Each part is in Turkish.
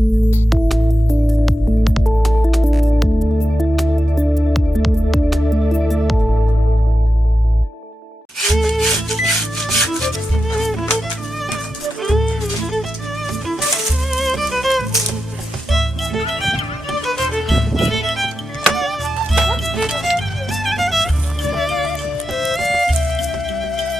Música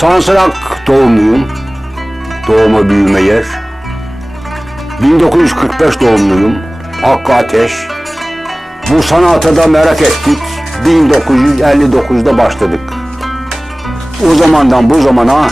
Sansırak doğumluyum. Doğma büyüme yer. 1945 doğumluyum. Hakkı Ateş. Bu sanata da merak ettik. 1959'da başladık. O zamandan bu zamana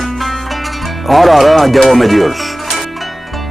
ara ara devam ediyoruz.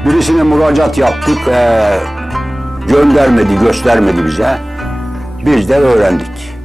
Birisine müracaat yaptık. eee, göndermedi, göstermedi bize. Biz de öğrendik.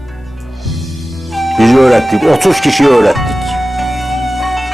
Biz öğrettik. 30 kişi öğrettik.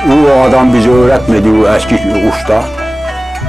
O adam bize öğretmedi o eski usta.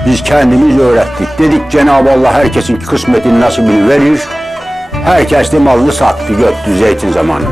Biz kendimiz öğrettik. Dedik Cenab-ı Allah herkesin kısmetini nasibini verir. Herkes de malını sattı, götürdü zeytin zamanı.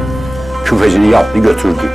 Küfesini yaptı, götürdü.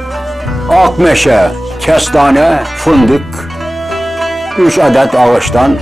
Akmeşe, kestane, fındık, üç adet ağaçtan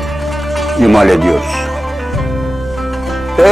imal ediyoruz.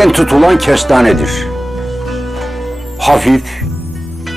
En tutulan kestanedir. Hafif,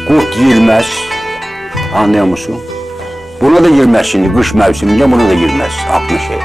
kurt girmez. Anlıyor musun? Buna da girmez şimdi kış mevsiminde buna da girmez akmeşe.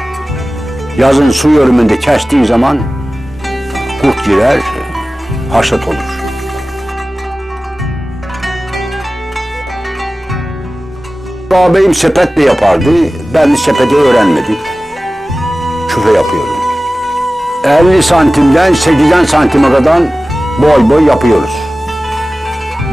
Yazın su yörümünde kestiğin zaman kurt girer, haşat olur. Ağabeyim sepetle yapardı. Ben de sepeti öğrenmedim. Küfe yapıyorum. 50 santimden 80 santime kadar boy boy yapıyoruz.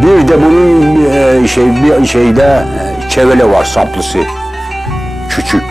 Bir de bunun e, şey bir şeyde çevele var saplısı. Küçük.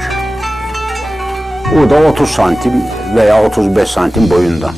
O da 30 santim veya 35 santim boyunda.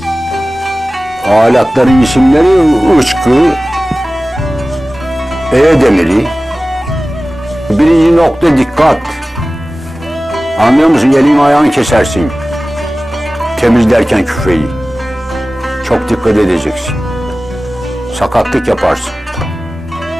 Aletlerin isimleri ıçkı, E demiri. Birinci nokta dikkat. Anlıyor musun? Elin ayağını kesersin. Temizlerken küfeyi. Çok dikkat edeceksin. Sakatlık yaparsın.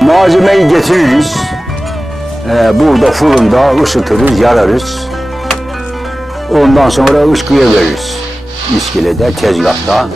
Malzemeyi getiririz. Ee, burada fırında ısıtırız, yararız. Ondan sonra ıskıya veririz. İskelede, tezgahta.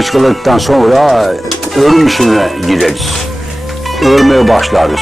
Iskaladıktan sonra örüm işine. Örmeye başlarız.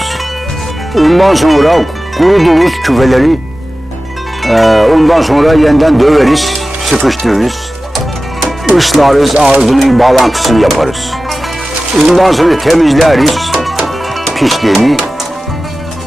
Ondan sonra kuruduruz küfeleri. Ee, ondan sonra yeniden döveriz, sıkıştırırız. Islarız, ağzının bağlantısını yaparız. Ondan sonra temizleriz pisliğini.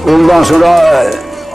Ondan sonra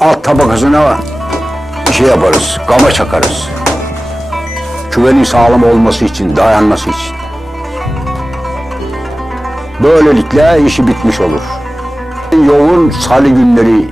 alt tabakasına şey yaparız, gama çakarız. Küvenin sağlam olması için, dayanması için. Böylelikle işi bitmiş olur. Yoğun salı günleri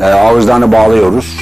e, ağızlarını bağlıyoruz.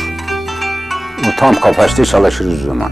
Tam kapasite çalışırız o zaman.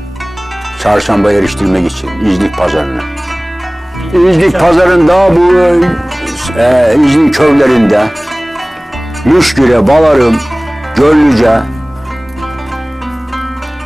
Çarşamba eriştirmek için İznik pazarına. İznik pazarında bu e, İznik köylerinde Müşküle, Balarım, Göllüce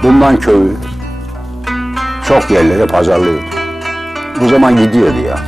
bundan köyü çok yerlere pazarlıyordu. Bu zaman gidiyordu ya.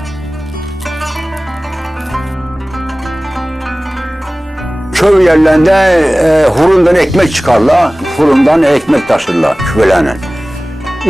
Köy yerlerinde e, hurundan ekmek çıkarlar, fırından ekmek taşırlar küfelenen.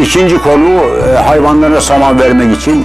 İkinci konu e, hayvanlara saman vermek için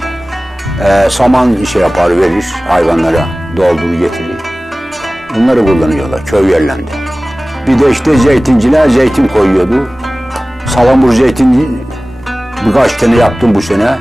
e, saman şey yapar verir hayvanlara doldurur getirir. Bunları kullanıyorlar köy yerlerinde. Bir de işte zeytinciler zeytin koyuyordu. Salamur zeytin birkaç tane yaptım bu sene.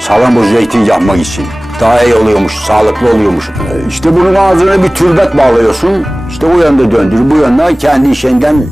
Salamur zeytin yapmak için. Daha iyi oluyormuş, sağlıklı oluyormuş. E, İşte bunun ağzına bir türbet bağlıyorsun. İşte o yanda döndür, bu yanda kendi işinden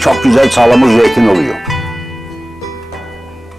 çok güzel salamur zeytin oluyor.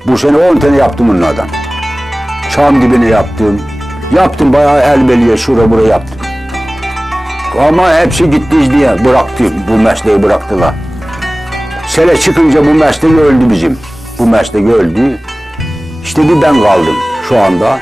Bu sene 10 tane yaptım bunlardan. Çam dibine yaptım. Yaptım bayağı elbeliye şura buraya yaptım. Ama hepsi gitti diye bıraktı. Bu mesleği bıraktılar. Sele çıkınca bu meslek öldü bizim. Bu meslek öldü. İşte bir ben kaldım şu anda.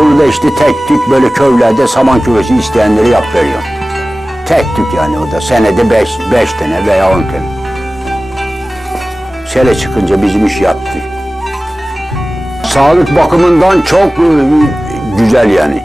Onu da işte tek tük böyle köylerde saman küvesi isteyenleri yap veriyor. Tek tük yani o da senede beş, beş tane veya on tane. Sele çıkınca bizim iş yattı. Sağlık bakımından çok e, güzel yani.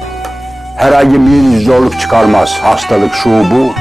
Herhangi bir zorluk çıkarmaz. Hastalık, şu bu.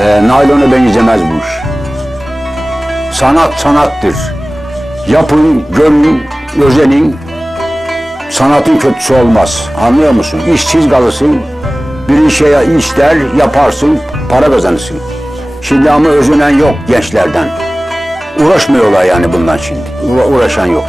E, naylona benzemez bu iş. Sanat sanattır. Yapın, görün, özenin. Sanatın kötüsü olmaz. Anlıyor musun? İşsiz kalırsın. Bir şeye ister, yaparsın, para kazanırsın. Şimdi ama özenen yok gençlerden. Uğraşmıyorlar yani bundan şimdi. Uğra- uğraşan yok.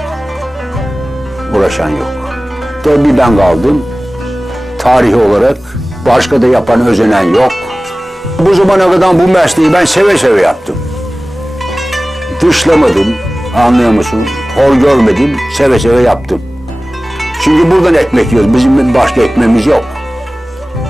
Uğraşan yok. Bir ben kaldım. Tarihi olarak başka da yapan özenen yok. Bu zamana kadar bu mesleği ben seve seve yaptım. Dışlamadım. Anlıyor musun? Hor görmedim. Seve seve yaptım. Çünkü buradan ekmek yiyoruz. Bizim başka ekmeğimiz yok.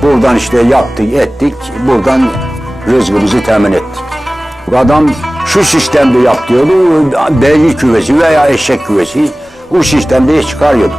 Buradan işte yaptık, ettik. Buradan rızkımızı temin ettik. Adam şu sistemde yap diyordu. Beygir küvesi veya eşek küvesi. O sistemde çıkarıyordu.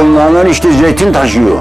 Onlardan işte zeytin taşıyor.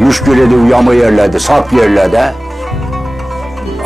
Müşkülede, uyama yerlerde, sap yerlerde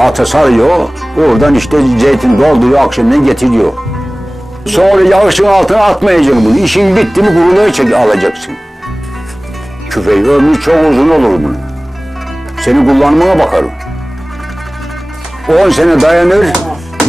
ata sarıyor. Oradan işte zeytin dolduruyor, akşamdan getiriyor. Sonra yağışın altına atmayacaksın bunu. İşin bitti mi kuruluğa çek alacaksın. Küfeyi ömrü çok uzun olur bunun. Seni kullanmaya bakarım. 10 sene dayanır,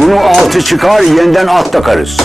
bunun altı çıkar, yeniden at takarız.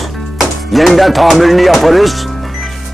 Yeniden tamirini yaparız,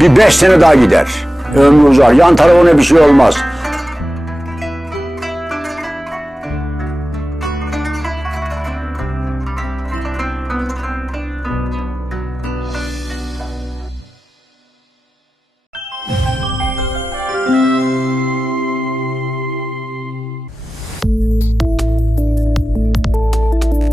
bir beş sene daha gider. Ömrü uzar. Yan tarafına bir şey olmaz.